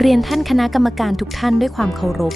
เรียนท่านคณะกรรมการทุกท่านด้วยความเคารพ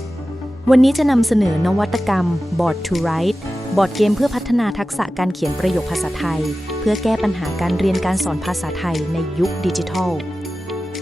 วันนี้จะนำเสนอนวัตกรรม Board to Write บอร์ดเกมเพื่อพัฒนาทักษะการเขียนประโยคภาษาไทย เพื่อแก้ปัญหาการเรียนการสอนภาษาไทยในยุคดิจิทัล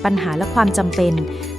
ปัญหาและความจำเป็น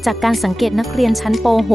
จากการสังเกตนักเรียนชั้นป .6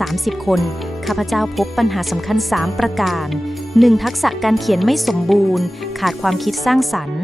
30 คน ข้าพเจ้าพบปัญหาสำคัญ 3 ประการ 1. ทักษะการเขียนไม่สมบูรณ์ ขาดความคิดสร้างสรรค์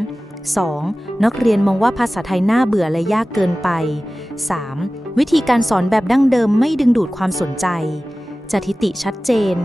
2. นักเรียนมองว่าภาษาไทยน่าเบื่อและยากเกินไป 3. วิธีการสอนแบบดั้งเดิมไม่ดึงดูดความสนใจสถิติชัดเจน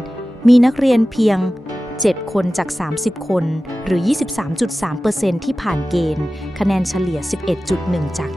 มีนักเรียนเพียง 7 คนจาก 30 คน หรือ 23.3%ที่ผ่านเกณฑ์ คะแนนเฉลี่ย 11.1 จาก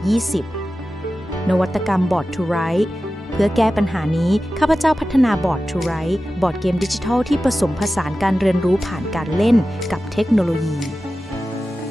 20 นวัตกรรม Board to Write เพื่อแก้ปัญหานี้ ข้าพเจ้าพัฒนา Board to Write บอร์ดเกมดิจิทัลที่ผสมผสานการเรียนรู้ผ่านการเล่นกับเทคโนโลยี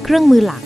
เครื่องมือหลัก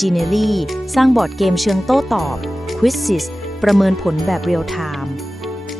g e n e r y สร้างบอร์ดเกมเชิงโต้ตอบ Quizzes ประเมินผลแบบเรียลไทม์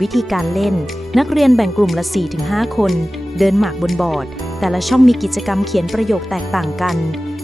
วิธีการเล่น นักเรียนแบ่งกลุ่มละ 4-5 คน เดินหมากบนบอร์ด แต่ละช่องมีกิจกรรมเขียนประโยคแตกต่างกัน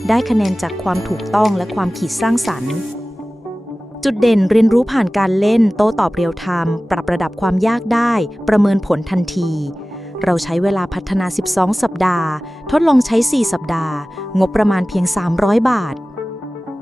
ได้คะแนนจากความถูกต้องและความขีดสร้างสรรค์ จุดเด่นเรียนรู้ผ่านการเล่น โต้ตอบเรียลไทม์ปรับระดับความยากได้ ประเมินผลทันที เราใช้เวลาพัฒนา 12 สัปดาห์ ทดลองใช้ 4 สัปดาห์ งบประมาณเพียง 300 บาท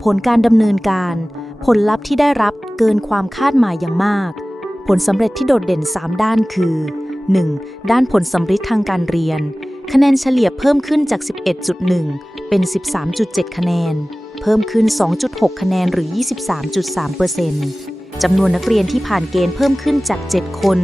ผลการดำเนินการ ผลลัพธ์ที่ได้รับเกินความคาดหมายอย่างมาก ผลสำเร็จที่โดดเด่น 3 ด้านคือ 1. ด้านผลสำฤทธิ์ทางการเรียน คะแนนเฉลี่ยเพิ่มขึ้นจาก 11.1 เป็น 13.7 คะแนน เพิ่มขึ้น 2.6 คะแนนหรือ 23.3%จำนวนนักเรียนที่ผ่านเกณฑ์เพิ่มขึ้นจาก 7 คน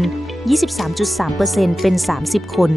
23.3%เป็น 30 คน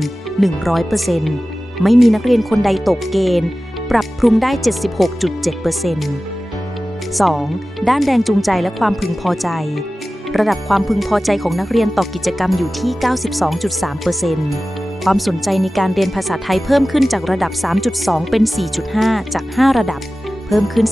100%ไม่มีนักเรียนคนใดตกเกณฑ์ ปรับปรุงได้ 76.7% 2. ด้านแรงจูงใจและความพึงพอใจ ระดับความพึงพอใจของนักเรียนต่อกิจกรรมอยู่ที่ 92.3%ความสนใจในการเรียนภาษาไทยเพิ่มขึ้นจากระดับ 3.2 เป็น 4.5 จาก 5 ระดับ เพิ่มขึ้น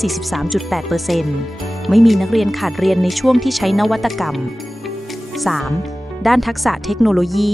43.8%ไม่มีนักเรียนขาดเรียนในช่วงที่ใช้นวัตกรรม 3. ด้านทักษะเทคโนโลยี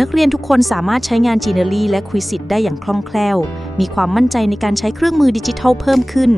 นักเรียนทุกคนสามารถใช้งาน g e n e r y และ Quizzit ได้อย่างคล่องแคล่ว มีความมั่นใจในการใช้เครื่องมือดิจิทัลเพิ่มขึ้น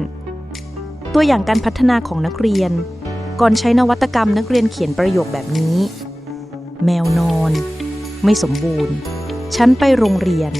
ตัวอย่างการพัฒนาของนักเรียน ก่อนใช้นวัตกรรมนักเรียนเขียนประโยคแบบนี้ แมวนอน ไม่สมบูรณ์ ฉันไปโรงเรียน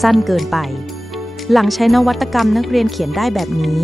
สั้นเกินไป หลังใช้นวัตกรรมนักเรียนเขียนได้แบบนี้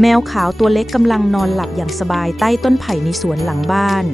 แมวขาวตัวเล็กกำลังนอนหลับอย่างสบายใต้ต้นไผ่ในสวนหลังบ้าน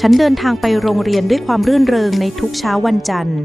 ฉันเดินทางไปโรงเรียนด้วยความรื่นเริงในทุกเช้าวันจันทร์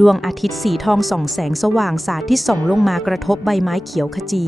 ดวงอาทิตย์สีทองส่องแสงสว่างสาดที่ส่องลงมากระทบใบไม้เขียวขจี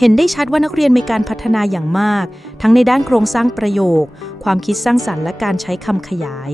เห็นได้ชัดว่านักเรียนมีการพัฒนาอย่างมาก ทั้งในด้านโครงสร้างประโยค ความคิดสร้างสรรค์และการใช้คำขยาย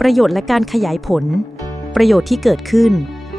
ประโยชน์และการขยายผล ประโยชน์ที่เกิดขึ้น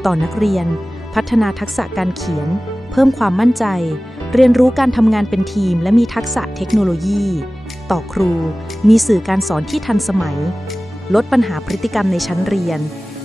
ต่อนักเรียน พัฒนาทักษะการเขียน เพิ่มความมั่นใจ เรียนรู้การทำงานเป็นทีม และมีทักษะเทคโนโลยี ต่อครู มีสื่อการสอนที่ทันสมัย ลดปัญหาพฤติกรรมในชั้นเรียน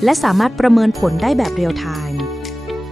และสามารถประเมินผลได้แบบเรียลไทม์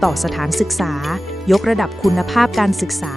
ต่อสถานศึกษา ยกระดับคุณภาพการศึกษา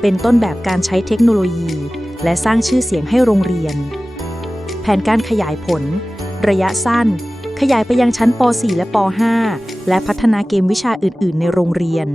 เป็นต้นแบบการใช้เทคโนโลยี และสร้างชื่อเสียงให้โรงเรียน แผนการขยายผล ระยะสั้น ขยายไปยังชั้นป .4 และป .5 และพัฒนาเกมวิชาอื่น ๆ ในโรงเรียน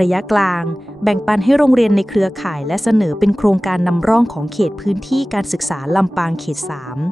ระยะกลาง แบ่งปันให้โรงเรียนในเครือข่าย และเสนอเป็นโครงการนำร่องของเขตพื้นที่การศึกษาลำปางเขต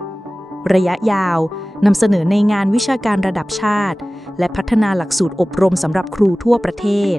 3 ระยะยาวนำเสนอในงานวิชาการระดับชาติ และพัฒนาหลักสูตรอบรมสำหรับครูทั่วประเทศ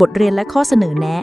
บทเรียนและข้อเสนอแนะ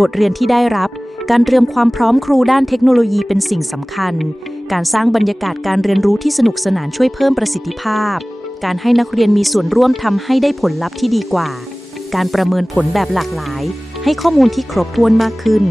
บทเรียนที่ได้รับ การเตรียมความพร้อมครูด้านเทคโนโลยีเป็นสิ่งสำคัญ การสร้างบรรยากาศการเรียนรู้ที่สนุกสนานช่วยเพิ่มประสิทธิภาพ การให้นักเรียนมีส่วนร่วมทำให้ได้ผลลัพธ์ที่ดีกว่า การประเมินผลแบบหลากหลาย ให้ข้อมูลที่ครบถ้วนมากขึ้น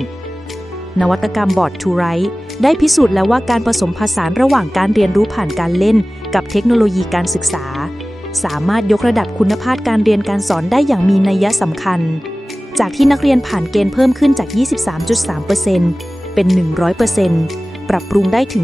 นวัตกรรมบอร์ดทูไรได้พิสูจน์แล้วว่าการผสมผสานระหว่างการเรียนรู้ผ่านการเล่น กับเทคโนโลยีการศึกษา สามารถยกระดับคุณภาพการเรียนการสอนได้อย่างมีนัยสำคัญ จากที่นักเรียนผ่านเกณฑ์เพิ่มขึ้นจาก 23.3%เป็น 100%ปรับปรุงได้ถึง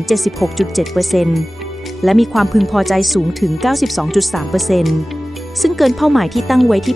76.7%และมีความพึงพอใจสูงถึง 92.3% ซึ่งเกินเป้าหมายที่ตั้งไว้ที่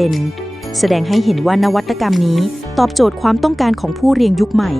85%แสดงให้เห็นว่านวัตกรรมนี้ตอบโจทย์ความต้องการของผู้เรียนยุคใหม่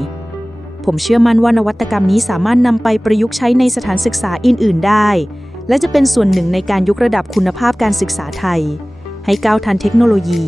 ผมเชื่อมั่นว่านวัตกรรมนี้สามารถนำไปประยุกต์ใช้ในสถานศึกษาอื่น ๆ ได้ และจะเป็นส่วนหนึ่งในการยกระดับคุณภาพการศึกษาไทย ให้ก้าวทันเทคโนโลยี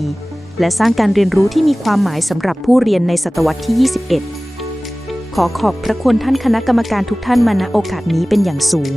และสร้างการเรียนรู้ที่มีความหมายสำหรับผู้เรียนในศตวรรษที่ 21 ขอขอบพระคุณท่านคณะกรรมการทุกท่านมาณโอกาสนี้เป็นอย่างสูง